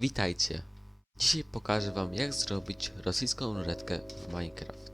Witajcie! Dzisiaj pokażę wam jak zrobić rosyjską ruletkę w Minecraft.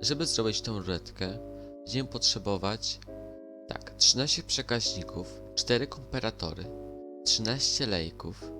Żeby zrobić tą ruletkę, będziemy potrzebować tak, 13 przekaźników, 4 komparatory, 13 lejków,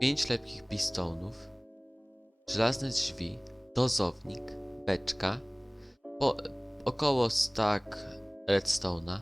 5 lepkich pistonów, żelazne drzwi, dozownik, beczka, po, około stack redstone'a,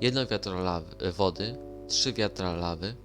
jedno wiadro lawy, wody, 3 wiadra lawy,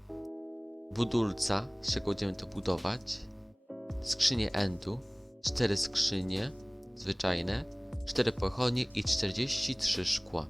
budulca, z czego będziemy to budować, skrzynię endu, 4 skrzynie zwyczajne, 4 pochodnie i 43 szkła.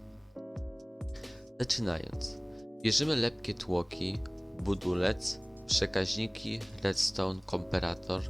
Zaczynając, bierzemy lepkie tłoki, budulec, przekaźniki, redstone, komparator,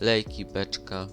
lejki, beczka,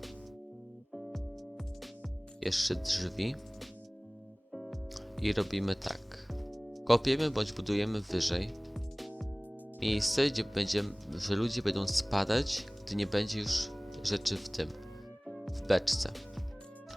jeszcze drzwi i robimy tak. Kopiemy bądź budujemy wyżej, miejsce, gdzie będziemy, że ludzie będą spadać, gdy nie będzie już rzeczy w tym, w beczce.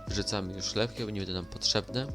Wrzucamy już lepkie, bo nie będą nam potrzebne.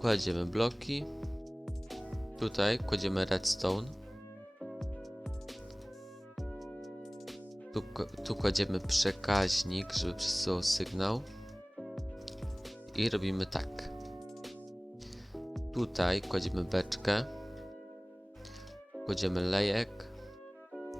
Kładziemy bloki. Tutaj kładziemy redstone. Tu, tu kładziemy przekaźnik, żeby przesyłał sygnał. I robimy tak. Tutaj kładziemy beczkę. Kładziemy lejek.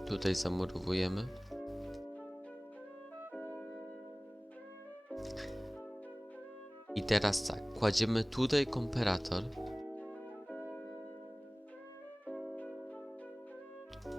Tutaj zamurowujemy. I teraz tak, kładziemy tutaj komparator.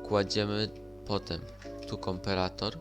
Kładziemy potem tu komparator.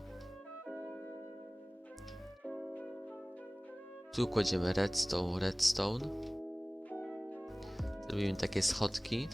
Tu kładziemy redstone, redstone. Robimy takie schodki.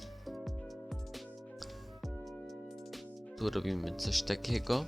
Tu robimy coś takiego.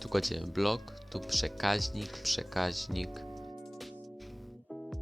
Tu kładziemy blok, tu przekaźnik, przekaźnik.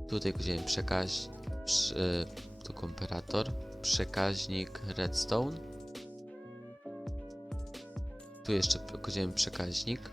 Tutaj kładziemy przekaźnik, przy, tu komparator, przekaźnik redstone. Tu jeszcze kładziemy przekaźnik.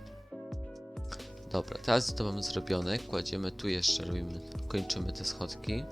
Dobra, teraz to mamy zrobione. Kładziemy tu jeszcze, robimy, kończymy te schodki.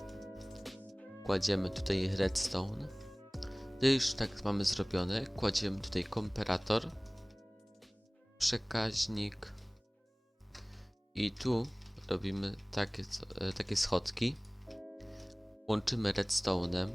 Kładziemy tutaj redstone. Gdy już tak mamy zrobione, kładziemy tutaj komparator, przekaźnik i tu robimy takie, e, takie schodki. Łączymy redstone'em.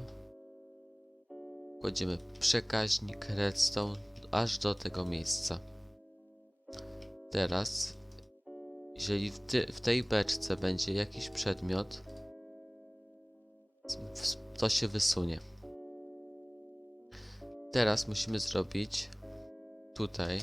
Kładziemy przekaźnik, redstone aż do tego miejsca. Teraz, jeżeli w, ty, w tej beczce będzie jakiś przedmiot, to się wysunie. Teraz musimy zrobić tutaj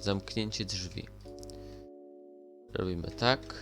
zamknięcie drzwi. Robimy tak.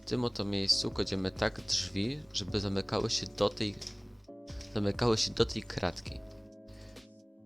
W tym oto miejscu kładziemy tak drzwi, żeby zamykały się do tej zamykały się do tej kratki.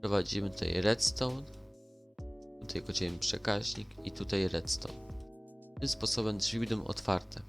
Prowadzimy tutaj redstone. Tutaj kładziemy przekaźnik i tutaj redstone. Tym sposobem drzwi będą otwarte.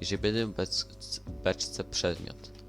Jeżeli będzie w bec- beczce przedmiot.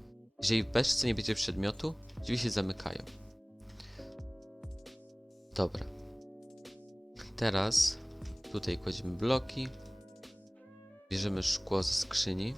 Jeżeli w beczce nie będzie przedmiotu, drzwi się zamykają. Dobra. Teraz tutaj kładziemy bloki. Bierzemy szkło ze skrzyni.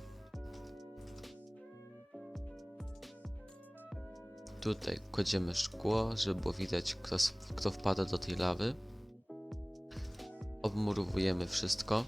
Tutaj kładziemy szkło, żeby było widać kto, kto wpada do tej lawy. Obmurowujemy wszystko.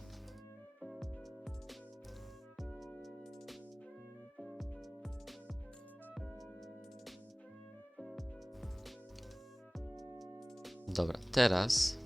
Dobra, teraz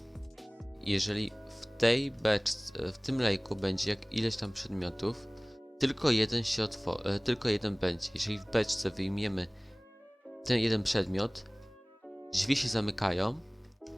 jeżeli w tej beczce, w tym lejku będzie jak ileś tam przedmiotów, tylko jeden się otworzy, tylko jeden będzie. Jeżeli w beczce wyjmiemy ten jeden przedmiot, drzwi się zamykają,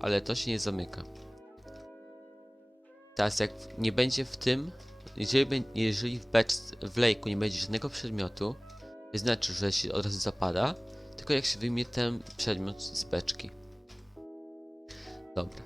ale to się nie zamyka. Teraz jak nie będzie w tym, jeżeli, jeżeli w beczce, w lejku nie będzie żadnego przedmiotu, nie znaczy, że się od razu zapada, tylko jak się wyjmie ten przedmiot z beczki. Dobra.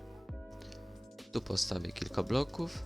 Tu postawię kilka bloków.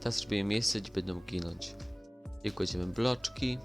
Teraz zrobię miejsce, gdzie będą ginąć. I kładziemy bloczki.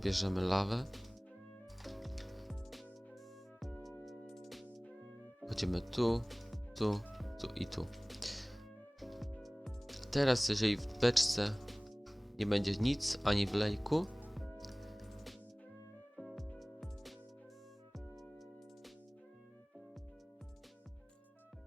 Bierzemy lawę. Kładziemy tu, tu, tu i tu. teraz jeżeli w beczce nie będzie nic, ani w lejku,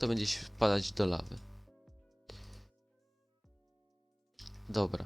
to będzie się wpadać do lawy. Dobra.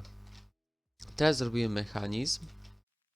Teraz zrobimy mechanizm,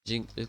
dzięki,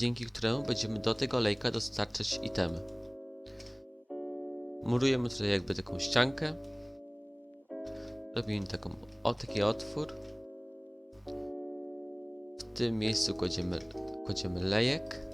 dzięki któremu będziemy do tego lejka dostarczać itemy. Murujemy tutaj jakby taką ściankę. Robimy taką, o taki otwór. W tym miejscu kładziemy, kładziemy lejek.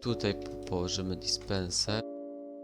Tutaj po- położymy dispenser.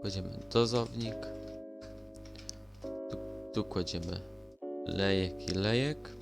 Kładziemy dozownik. Tu, tu kładziemy lejek i lejek.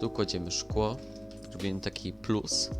Tu kładziemy szkło. Robimy taki plus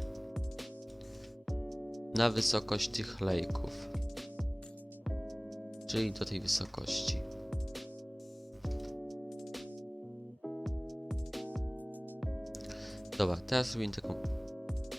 na wysokość tych lejków. Czyli do tej wysokości. Dobra, teraz robimy taką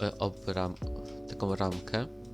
e, obram, taką ramkę.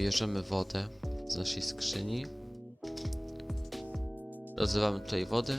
Bierzemy wodę z naszej skrzyni. Rozlewamy tutaj wodę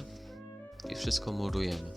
i wszystko murujemy.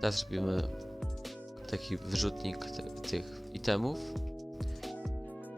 Teraz robimy taki wyrzutnik ty- tych itemów.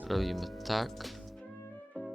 Robimy tak.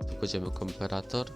Tu kładziemy komparator.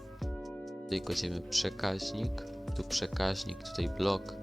Tutaj kładziemy przekaźnik. Tu przekaźnik, tutaj blok.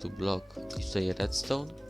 Tu blok i tutaj redstone.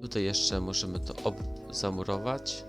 Tutaj jeszcze możemy to zamurować.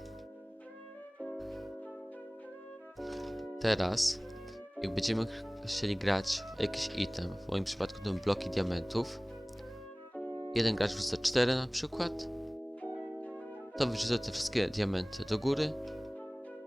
Teraz, jak będziemy ch- chcieli grać w jakiś item, w moim przypadku to bloki diamentów, jeden gracz wrzuca 4 na przykład, to wyrzuca te wszystkie diamenty do góry,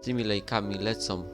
tymi lejkami lecą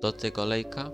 do tego lejka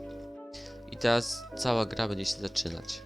i teraz cała gra będzie się zaczynać.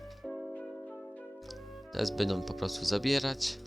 Teraz będą po prostu zabierać.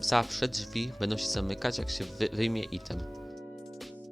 Zawsze drzwi będą się zamykać, jak się wy wyjmie item.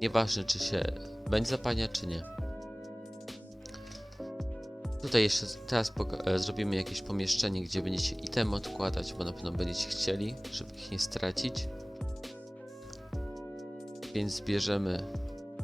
Nieważne, czy się będzie zapania, czy nie. Tutaj jeszcze teraz e, zrobimy jakieś pomieszczenie, gdzie będziecie itemy odkładać, bo na pewno będziecie chcieli, żeby ich nie stracić. Więc bierzemy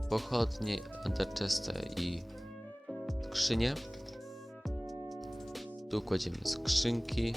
pochodnie, enderchestę i skrzynię. Tu kładziemy skrzynki,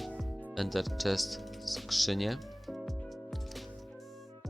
ender chest, skrzynię.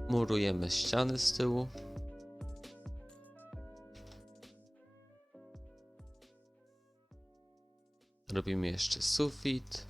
Murujemy ściany z tyłu. Robimy jeszcze sufit.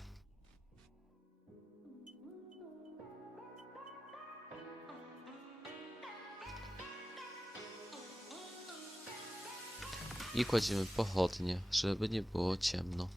I kładziemy pochodnie, żeby nie było ciemno.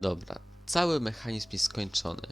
Dobra, cały mechanizm jest skończony.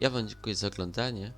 Ja wam dziękuję za oglądanie.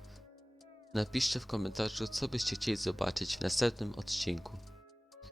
Napiszcie w komentarzu, co byście chcieli zobaczyć w następnym odcinku.